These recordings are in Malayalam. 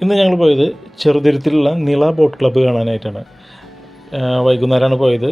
ഇന്ന് ഞങ്ങൾ പോയത് ചെറുതുരുത്തിലുള്ള നിള ബോട്ട് ക്ലബ്ബ് കാണാനായിട്ടാണ്. വൈകുന്നേരമാണ് പോയത്.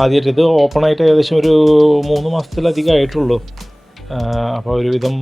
ആദ്യമായിട്ട് ഇത് ഓപ്പണായിട്ട് ഏകദേശം ഒരു മൂന്ന് മാസത്തിലധികം ആയിട്ടുള്ളൂ. അപ്പോൾ ഒരുവിധം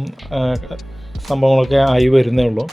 സംഭവങ്ങളൊക്കെ ആയി വരുന്നേ ഉള്ളൂ.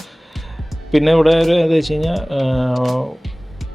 പിന്നെ ഇവിടെ ഒരു എന്താ വെച്ച് കഴിഞ്ഞാൽ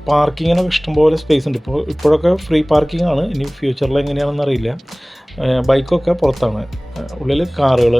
പാർക്കിങ്ങിനൊക്കെ ഇഷ്ടംപോലെ സ്പേസ് ഉണ്ട്. ഇപ്പോൾ ഇപ്പോഴൊക്കെ ഫ്രീ പാർക്കിംഗ് ആണ്. ഇനി ഫ്യൂച്ചറിൽ എങ്ങനെയാണെന്ന് അറിയില്ല. ബൈക്കൊക്കെ പുറത്താണ്. ഉള്ളിൽ കാറുകൾ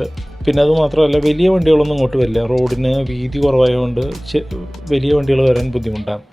പിന്നെ അത് മാത്രമല്ല വലിയ വണ്ടികളൊന്നും ഇങ്ങോട്ട് വരില്ല. റോഡിന് വീതി കുറവായതുകൊണ്ട് വലിയ വണ്ടികൾ വരാൻ ബുദ്ധിമുട്ടാണ്.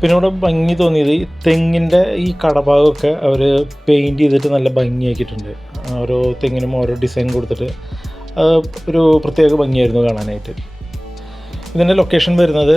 പിന്നെ ഇവിടെ ഭംഗി തോന്നിയത് ഈ തെങ്ങിന്റെ ഈ കടഭാഗമൊക്കെ അവർ പെയിന്റ് ചെയ്തിട്ട് നല്ല ഭംഗിയാക്കിയിട്ടുണ്ട്. ഓരോ തെങ്ങിനും ഓരോ ഡിസൈൻ കൊടുത്തിട്ട് ഒരു പ്രത്യേക ഭംഗിയായിരുന്നു കാണാനായിട്ട്. ഇതിന്റെ ലൊക്കേഷൻ വരുന്നത്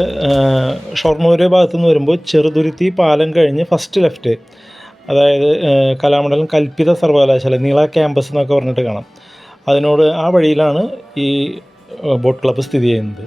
ഷൊർണൂർ ഭാഗത്തു നിന്ന് വരുമ്പോൾ ചെറുതുരുത്തി പാലം കഴിഞ്ഞ് ഫസ്റ്റ് ലെഫ്റ്റ് അതായത് കലാമണ്ഡലം കൽപ്പിത സർവകലാശാല നീള ക്യാമ്പസ് എന്നൊക്കെ പറഞ്ഞിട്ട് കാണാം. അതിനോട് ആ വഴിയിലാണ് ഈ ബോട്ട് ക്ലബ്ബ് സ്ഥിതി ചെയ്യുന്നത്.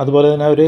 അതുപോലെ തന്നെ അവർ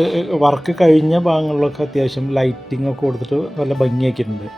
വർക്ക് കഴിഞ്ഞ ഭാഗങ്ങളിലൊക്കെ അത്യാവശ്യം ലൈറ്റിംഗ് ഒക്കെ കൊടുത്തിട്ട് നല്ല ഭംഗിയാക്കിയിട്ടുണ്ട്.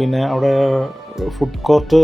പിന്നെ അവിടെ ഫുഡ് കോർട്ട്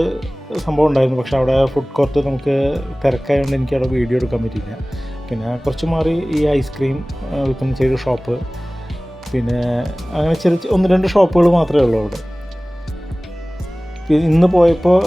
സംഭവം ഉണ്ടായിരുന്നു. പക്ഷേ അവിടെ ഫുഡ് കോർട്ട് നമുക്ക് തിരക്കായതുകൊണ്ട് എനിക്ക് അവിടെ വീഡിയോ എടുക്കാൻ പറ്റിയില്ല. പിന്നെ കുറച്ച് മാറി ഈ ഐസ്ക്രീം വിൽക്കുന്ന ചെറിയ ഷോപ്പ് പിന്നെ അങ്ങനെ ചെറിയ ഒന്ന് രണ്ട് ഷോപ്പുകൾ മാത്രമേ ഉള്ളൂ അവിടെ. ഇന്ന് പോയപ്പോൾ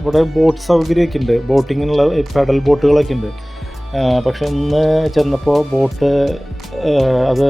ഇവിടെ ബോട്ട് സൗകര്യമൊക്കെ ഉണ്ട്. ബോട്ടിങ്ങിനുള്ള പെഡൽ ബോട്ടുകളൊക്കെ ഉണ്ട്. പക്ഷെ ഇന്ന് ചെന്നപ്പോൾ ബോട്ട് അത്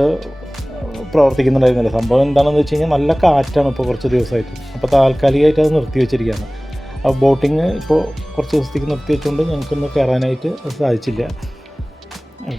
പ്രവർത്തിക്കുന്നുണ്ടായിരുന്നില്ല. സംഭവം എന്താണെന്ന് വെച്ച് കഴിഞ്ഞാൽ നല്ല കാറ്റാണ് ഇപ്പോൾ കുറച്ച് ദിവസമായിട്ട്. അപ്പോൾ താൽക്കാലികമായിട്ട് അത് നിർത്തി വെച്ചിരിക്കുകയാണ്. ആ ബോട്ടിങ് ഇപ്പോൾ കുറച്ച് ദിവസത്തേക്ക് നിർത്തി വെച്ചുകൊണ്ട് ഞങ്ങൾക്കൊന്ന് കയറാനായിട്ട് സാധിച്ചില്ല.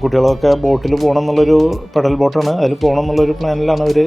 കുട്ടികളൊക്കെ ബോട്ടിൽ പോകണം എന്നുള്ളൊരു പെഡൽ ബോട്ടാണ്. അതിൽ പോകണം എന്നുള്ളൊരു പ്ലാനിലാണ് അവർ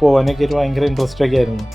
പോകാനൊക്കെ ഒരു ഭയങ്കര ഇൻട്രസ്റ്റ് ഒക്കെ ആയിരുന്നു.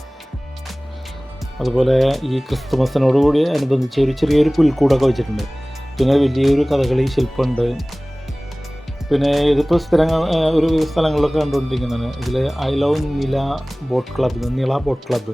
അതുപോലെ ഈ ക്രിസ്തുമസിനോടുകൂടി അനുബന്ധിച്ച് ഒരു ചെറിയൊരു പുൽക്കൂടൊക്കെ വെച്ചിട്ടുണ്ട്. പിന്നെ വലിയൊരു കഥകളി ശില്പമുണ്ട്. പിന്നെ ഇതിപ്പോൾ സ്ഥിരങ്ങൾ ഒരു സ്ഥലങ്ങളിലൊക്കെ കണ്ടുകൊണ്ടിരിക്കുന്നതാണ് ഇതിൽ I love Nila boat club Nila boat club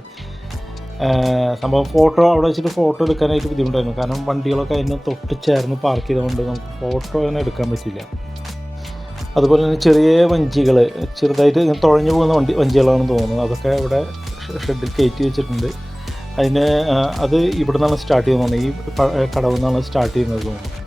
സംഭവം ഫോട്ടോ അവിടെ വെച്ചിട്ട് ഫോട്ടോ എടുക്കാനായിട്ട് ബുദ്ധിമുട്ടായിരുന്നു. കാരണം വണ്ടികളൊക്കെ അതിന് തൊട്ട് ചേർന്ന് പാർക്ക് ചെയ്തുകൊണ്ട് നമുക്ക് ഫോട്ടോ അങ്ങനെ എടുക്കാൻ പറ്റില്ല അതുപോലെ തന്നെ ചെറിയ വഞ്ചികൾ ചെറുതായിട്ട് ഇങ്ങനെ തുഴഞ്ഞു പോകുന്ന വണ്ടി വഞ്ചികളാണെന്ന് തോന്നുന്നത് അതൊക്കെ ഇവിടെ ഷെഡിൽ കയറ്റി വെച്ചിട്ടുണ്ട്. അതിന് അത് ഇവിടെ നിന്നാണ് സ്റ്റാർട്ട് ചെയ്യുന്നത്. ഈ കടവിൽ നിന്നാണ് സ്റ്റാർട്ട് ചെയ്യുന്നത് തോന്നുന്നു.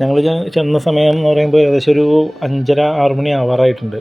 ഞങ്ങൾ ചെന്ന സമയം എന്ന് പറയുമ്പോൾ ഏകദേശം ഒരു അഞ്ചര ആറ് മണി ആവാറായിട്ടുണ്ട്.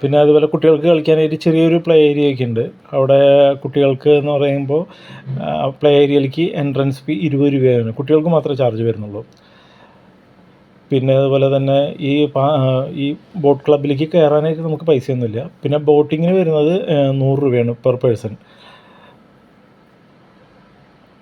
പിന്നെ അതുപോലെ കുട്ടികൾക്ക് കളിക്കാനായിട്ട് ചെറിയൊരു പ്ലേ ഏരിയ ഒക്കെ ഉണ്ട്. അവിടെ കുട്ടികൾക്ക് എന്ന് പറയുമ്പോൾ പ്ലേ ഏരിയയിലേക്ക് എൻട്രൻസ് ഫീ ഇരുപത് രൂപയാണ്. കുട്ടികൾക്ക് മാത്രമേ ചാർജ് വരുന്നുള്ളൂ. പിന്നെ അതുപോലെ തന്നെ ഈ ഈ ബോട്ട് ക്ലബിലേക്ക് കയറാനായിട്ട് നമുക്ക് പൈസയൊന്നുമില്ല. പിന്നെ ബോട്ടിങ്ങിന് വരുന്നത് നൂറ് രൂപയാണ് പെർ പേഴ്സൺ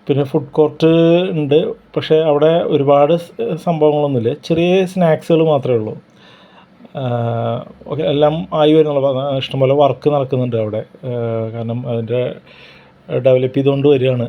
പിന്നെ ഫുഡ് കോർട്ട് ഉണ്ട്. പക്ഷേ അവിടെ ഒരുപാട് സംഭവങ്ങളൊന്നുമില്ല. ചെറിയ സ്നാക്സുകൾ മാത്രമേ ഉള്ളൂ. എല്ലാം ആയി വരുന്നുള്ള ഇഷ്ടംപോലെ വർക്ക് നടക്കുന്നുണ്ട് അവിടെ. കാരണം അതിന്റെ ഡെവലപ്പ് ചെയ്തുകൊണ്ട് വരികയാണ്.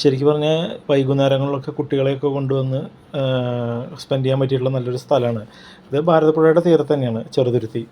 ശരിക്കും പറഞ്ഞാൽ വൈകുന്നേരങ്ങളിലൊക്കെ കുട്ടികളെയൊക്കെ കൊണ്ടുവന്ന് സ്പെൻഡ് ചെയ്യാൻ പറ്റിയിട്ടുള്ള നല്ലൊരു സ്ഥലമാണ്. ഇത് ഭാരതപ്പുഴയുടെ തീരത്ത് തന്നെയാണ് ചെറുതുരുത്തി.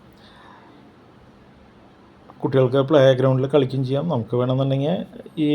കുട്ടികൾക്ക് പ്ലേ ഗ്രൗണ്ടിൽ കളിക്കുകയും ചെയ്യാം. നമുക്ക് വേണമെന്നുണ്ടെങ്കിൽ ഈ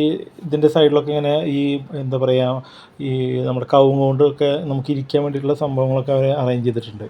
ഇതിന്റെ സൈഡിലൊക്കെ ഇങ്ങനെ ഈ എന്താ പറയുക ഈ നമ്മുടെ കവുങ്ങ് കൊണ്ടൊക്കെ നമുക്ക് ഇരിക്കാൻ വേണ്ടിയിട്ടുള്ള സംഭവങ്ങളൊക്കെ അവർ അറേഞ്ച് ചെയ്തിട്ടുണ്ട്.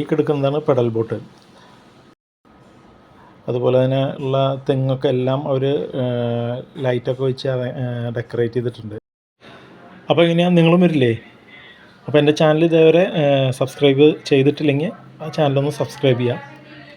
ഈ കിടക്കുന്നതാണ് പെഡൽ ബോട്ട് അതുപോലെ തന്നെ ഉള്ള തെങ്ങൊക്കെ എല്ലാം അവർ ലൈറ്റൊക്കെ വെച്ച് ഡെക്കറേറ്റ് ചെയ്തിട്ടുണ്ട്. അപ്പോൾ എങ്ങനെയാണ് നിങ്ങളും വരില്ലേ? അപ്പോൾ എന്റെ ചാനൽ ഇതേവരെ സബ്സ്ക്രൈബ് ചെയ്തിട്ടില്ലെങ്കിൽ ആ ചാനലൊന്ന് സബ്സ്ക്രൈബ് ചെയ്യാം.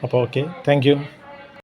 അപ്പോൾ ഓക്കെ താങ്ക് യു